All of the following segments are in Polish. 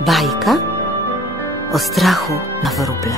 wróbelka o strachu na wróble.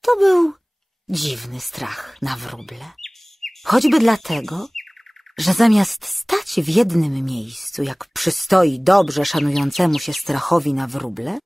To był dziwny strach na wróble. Choćby dlatego, że zamiast stać w jednym miejscu, jak przystoi dobrze szanującemu się strachowi na wróble,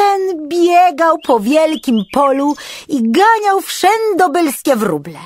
ten biegał po wielkim polu i ganiał wszędobylskie wróble.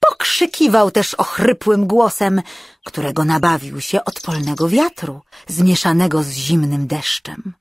Pokrzykiwał też ochrypłym głosem, którego nabawił się od polnego wiatru, zmieszanego z zimnym deszczem.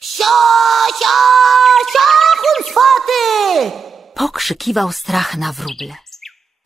Sio, sio, sio, huncwoty! Pokrzykiwał strach na wróble.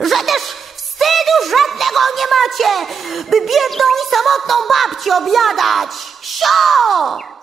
Że też wstydu żadnego nie macie, by biedną i samotną babcię obiadać! Sio!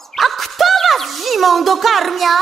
Zimą dokarmia?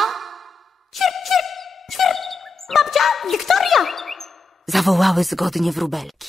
Cierp, cierp, cierp! Babcia Wiktoria! Zawołały zgodnie wróbelki.